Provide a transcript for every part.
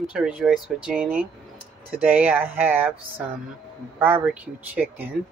Welcome to Rejoice with Jeanny. Today I have some barbecue chicken.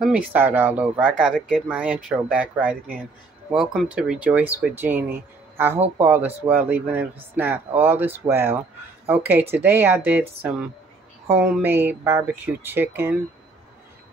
Let me start all over. I got to get my intro back right again. Welcome to Rejoice with Jeanny. I hope all is well, even if it's not. All is well. Okay, today I did some homemade barbecue chicken.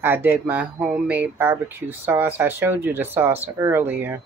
I did my homemade barbecue sauce. I showed you the sauce earlier,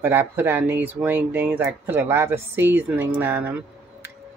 but I put on these wing wingdings. I put a lot of seasoning on them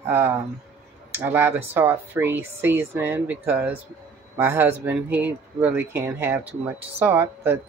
um, a lot of salt-free seasoning because my husband, he really can't have too much salt, but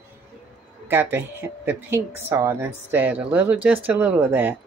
got the, the pink salt instead. A little, just a little of that.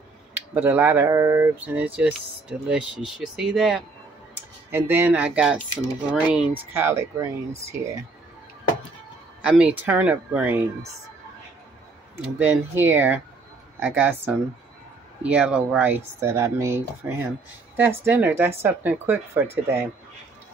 But a lot of herbs, and it's just delicious. You see that? And then I got some greens, collard greens here. I mean turnip greens. And then here, I got some yellow rice that I made for him. That's dinner. That's something quick for today.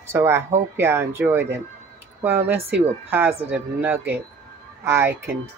So I hope y'all enjoyed it. Well, let's see what positive nugget I can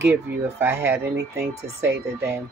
give you if I had anything to say today.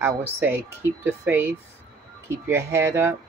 I would say keep the faith, keep your head up,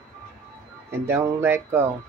and don't let go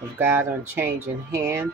of God unchanging hand,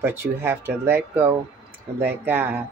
but you have to let go and let God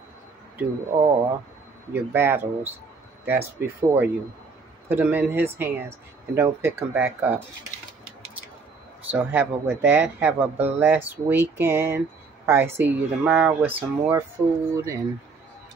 do all your battles that's before you. Put them in his hands and don't pick them back up. So have a with that. Have a blessed weekend. Probably see you tomorrow with some more food and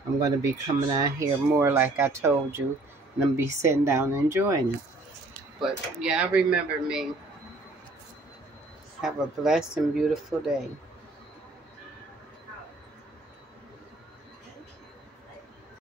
I'm going to be coming out here more like I told you. And I'm going to be sitting down enjoying it. But yeah, remember me. Have a blessed and beautiful day.